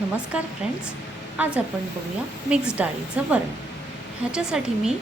नमस्कार फ्रेंड्स आज आपण बघूया मिक्स डाळीचं वरण. ह्याच्यासाठी मी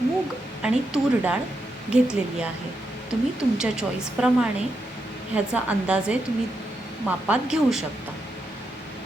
मूग आणि तूर डाळ घेतलेली आहे. तुम्ही तुमच्या चॉईसप्रमाणे ह्याचा अंदाजे तुम्ही मापात घेऊ शकता.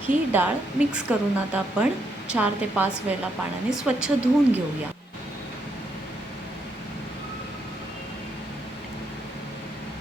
ही डाळ मिक्स करून आता आपण चार ते पाच वेळेला पाण्याने स्वच्छ धुवून घेऊया.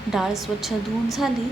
डाळ स्वच्छ धुवून झाली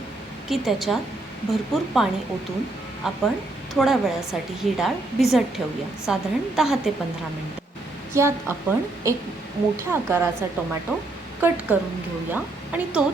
की त्याच्यात भरपूर पाणी ओतून आपण थोड्या वेळासाठी ही डाळ भिजत ठेवूया. साधारण दहा ते पंधरा मिनटं. यात आपण एक मोठ्या आकाराचा टोमॅटो कट करून घेऊया आणि तो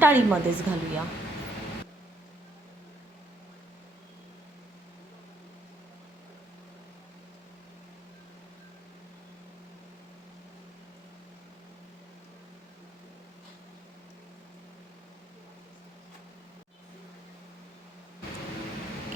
डाळीमध्येच घालूया.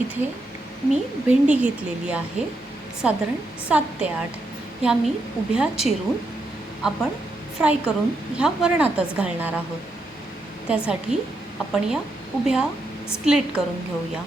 इथे मी भेंडी घेतलेली आहे. साधारण सात ते आठ. ह्या मी उभ्या चिरून आपण फ्राय करून ह्या वरणातच घालणार आहोत. त्यासाठी आपण या उभ्या स्प्लिट करून घेऊया.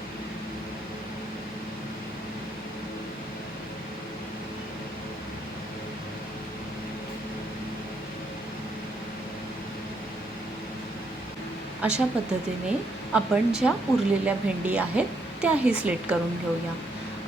अशा पद्धतीने आपण ज्या उरलेल्या भेंडी आहेत त्याही स्लेट करून घेऊया.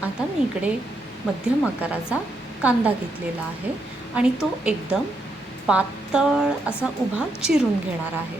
आता मी इकडे मध्यम आकाराचा कांदा घेतलेला आहे आणि तो एकदम पातळ असा उभा चिरून घेणार आहे.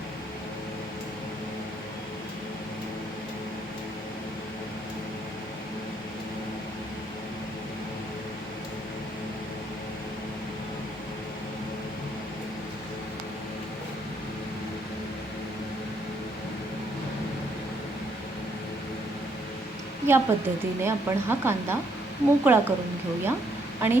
या पद्धतीने आपण हा कांदा मोकळा करून घेऊया आणि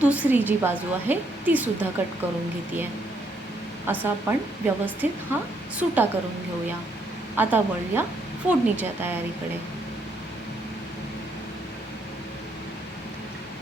दुसरी जी बाजू आहे ती सुद्धा कट करून घेते आहे असा आपण व्यवस्थित हा सुटा करून घेऊया. आता वळूया फोडणीच्या तयारीकडे.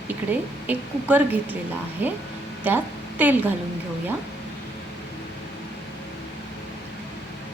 इकडे एक कुकर घेतलेला आहे त्यात तेल घालून घेऊया.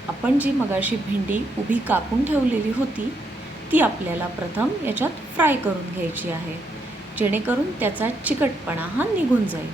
आपण जी मगाशी भेंडी उभी कापून ठेवलेली होती ती आपल्याला प्रथम याच्यात फ्राय करून घ्यायची आहे. जेणेकरून त्याचा चिकटपणा हा निघून जाईल.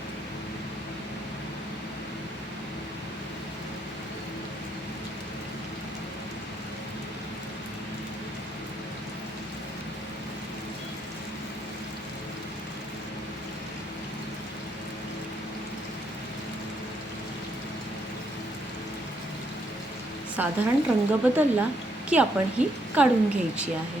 साधारण रंग बदलला की आपण ही काढून घ्यायची आहे.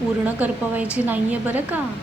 पूर्ण करपवायची नाहीये बरं का?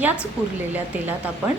याच उरलेल्या तेलात आपण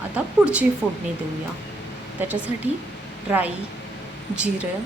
आता पुढची फोडणी देऊया. त्याच्यासाठी राई जिरं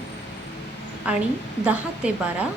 आणि दहा ते बारा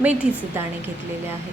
मेथीचे दाणे घेतलेले आहेत.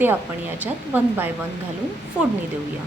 ते आपण याच्यात वन बाय वन घालून फोडणी देऊया.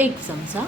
एक चमचा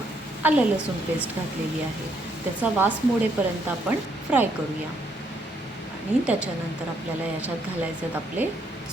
आलं लसूण पेस्ट घातलेली आहे. त्याचा वास मोडेपर्यंत आपण फ्राय करूया. आणि त्याच्यानंतर आपल्याला याच्यात घालायचे आहेत आपले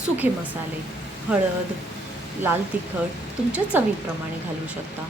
सुखे मसाले. हळद लाल तिखट तुमच्या चवीप्रमाणे घालू शकता.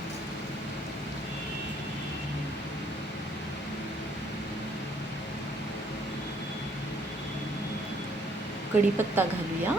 कढीपत्ता घालूया.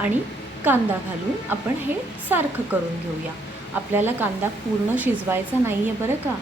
आणि कांदा घालून आपण हे सारखं करून घेऊया. आपल्याला कांदा पूर्ण शिजवायचा नाही आहे बरं का?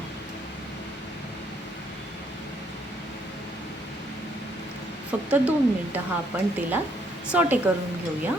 फक्त दोन मिनटं हा आपण तेलात सॉटे करून घेऊया.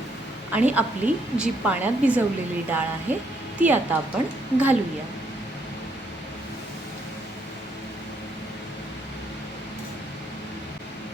आणि आपली जी पाण्यात भिजवलेली डाळ आहे ती आता आपण घालूया.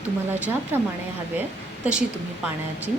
तुम्हाला ज्याप्रमाणे हवे तशी तुम्ही पाण्याची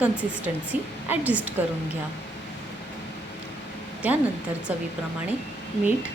कन्सिस्टन्सी ॲडजस्ट करून घ्या. त्यानंतर चवीप्रमाणे मीठ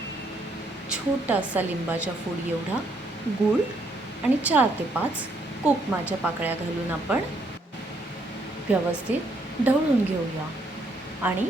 छोटासा लिंबाच्या फोड एवढा गूळ आणि चार ते पाच कोकमाच्या पाकळ्या घालून आपण व्यवस्थित ढवळून घेऊया. आणि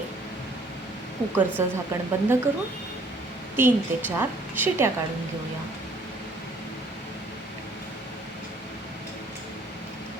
कुकरचं झाकण बंद करून तीन ते चार शिट्या काढून घेऊया.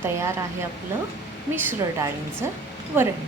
तयार आहे आपलं मिश्र डाळींचं वरण.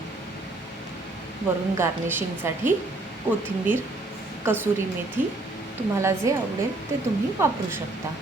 वरून गार्निशिंगसाठी कोथिंबीर कसुरी मेथी तुम्हाला जे आवडेल ते तुम्ही वापरू शकता.